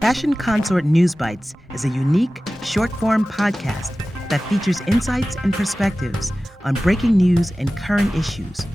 Fashion Consort News Bites is a unique, short form podcast that features insights and perspectives on breaking news and current issues,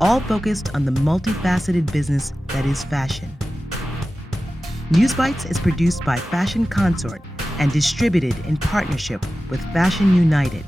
all focused on the multifaceted business that is fashion. News Bites is produced by Fashion Consort and distributed in partnership with Fashion United,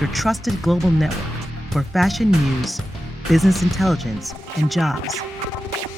your trusted global network for fashion news, business intelligence, and jobs.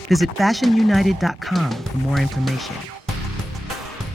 Visit fashionunited.com for more information.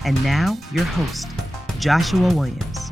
And now, your host, Joshua Williams.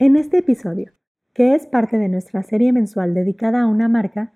En este episodio, que es parte de nuestra serie mensual dedicada a una marca,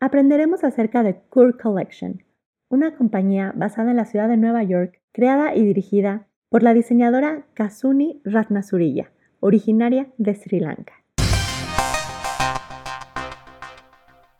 aprenderemos acerca de Kur Collection, una compañía basada en la ciudad de Nueva York, creada y dirigida por la diseñadora Kasuni Ratnasuriya, originaria de Sri Lanka.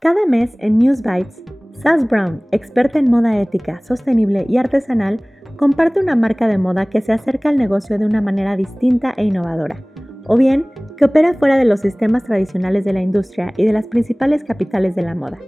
Cada mes en News Bites, Sass Brown, experta en moda ética, sostenible y artesanal, comparte una marca de moda que se acerca al negocio de una manera distinta e innovadora, o bien que opera fuera de los sistemas tradicionales de la industria y de las principales capitales de la moda.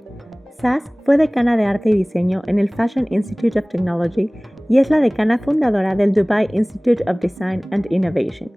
Sass fue decana de arte y diseño en el Fashion Institute of Technology y es la decana fundadora del Dubai Institute of Design and Innovation.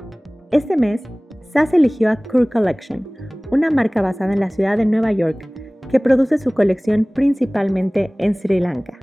Este mes, Sass eligió a Kur Collection, una marca basada en la ciudad de Nueva York que produce su colección principalmente en Sri Lanka.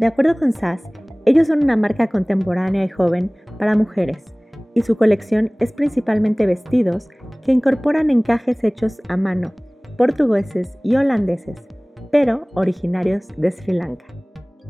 De acuerdo con Sass, ellos son una marca contemporánea y joven para mujeres, y su colección es principalmente vestidos que incorporan encajes hechos a mano, portugueses y holandeses, pero originarios de Sri Lanka.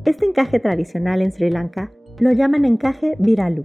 Este encaje tradicional en Sri Lanka lo llaman encaje viralu.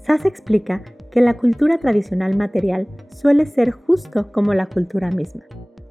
Sass explica que la cultura tradicional material suele ser justo como la cultura misma,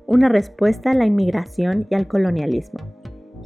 una respuesta a la inmigración y al colonialismo.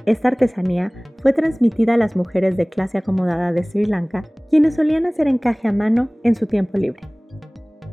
Esta artesanía fue transmitida a las mujeres de clase acomodada de Sri Lanka, quienes solían hacer encaje a mano en su tiempo libre.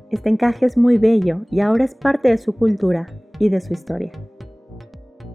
Este encaje es muy bello y ahora es parte de su cultura y de su historia.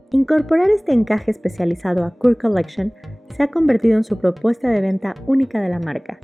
Incorporar este encaje especializado a Kur Collection se ha convertido en su propuesta de venta única de la marca.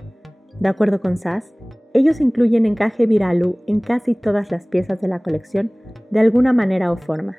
De acuerdo con SAS, ellos incluyen encaje viralu en casi todas las piezas de la colección de alguna manera o forma,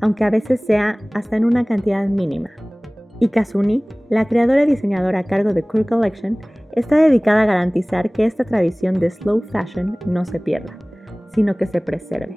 aunque a veces sea hasta en una cantidad mínima. Y Kazuni, la creadora y diseñadora a cargo de Kur Collection, está dedicada a garantizar que esta tradición de slow fashion no se pierda, sino que se preserve.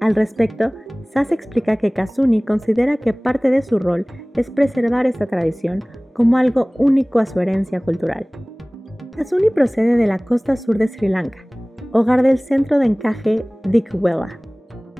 Al respecto, Sass explica que Kazuni considera que parte de su rol es preservar esta tradición como algo único a su herencia cultural. Kazuni procede de la costa sur de Sri Lanka, hogar del centro de encaje Dikwela,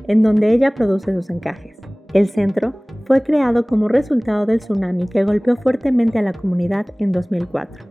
en donde ella produce sus encajes. El centro fue creado como resultado del tsunami que golpeó fuertemente a la comunidad en 2004.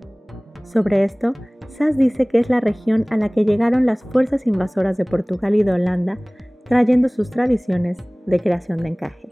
Sobre esto, Sass dice que es la región a la que llegaron las fuerzas invasoras de Portugal y de Holanda trayendo sus tradiciones de creación de encaje.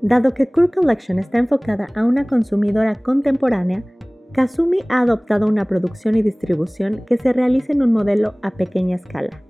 Dado que Kur Collection está enfocada a una consumidora contemporánea, Kazumi ha adoptado una producción y distribución que se realiza en un modelo a pequeña escala.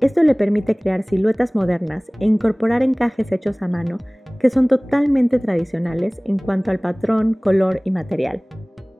Esto le permite crear siluetas modernas e incorporar encajes hechos a mano que son totalmente tradicionales en cuanto al patrón, color y material.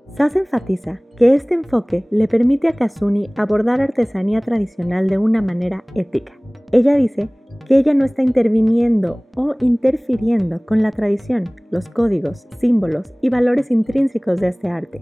Sass enfatiza que este enfoque le permite a Kazumi abordar artesanía tradicional de una manera ética. Ella dice que ella no está interviniendo o interfiriendo con la tradición, los códigos, símbolos y valores intrínsecos de este arte.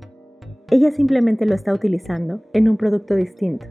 Ella simplemente lo está utilizando en un producto distinto.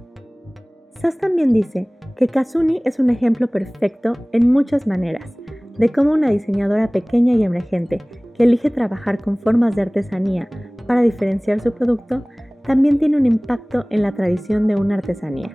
Sass también dice que Kazuni es un ejemplo perfecto en muchas maneras de cómo una diseñadora pequeña y emergente que elige trabajar con formas de artesanía para diferenciar su producto también tiene un impacto en la tradición de una artesanía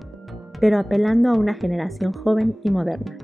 pero apelando a una generación joven y moderna.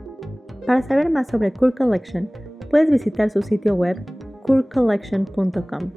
Para saber más sobre Kur Collection, puedes visitar su sitio web kurcollection.com.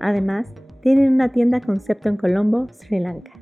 Además, tienen una tienda concepto en Colombo, Sri Lanka.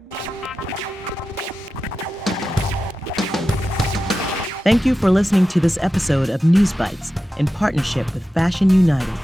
Thank you for listening to this episode of News Bites in partnership with Fashion United,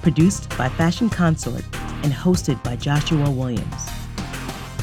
produced by Fashion Consort and hosted by Joshua Williams.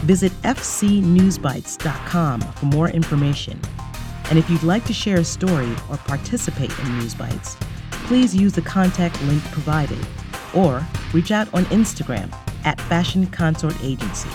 Visit fcnewsbites.com for more information. And if you'd like to share a story or participate in News Bites, please use the contact link provided or reach out on Instagram at Fashion Consort Agency.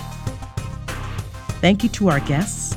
Thank you to our guests,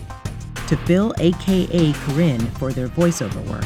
to Phil, aka Corinne, for their voiceover work,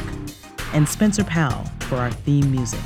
and Spencer Powell for our theme music.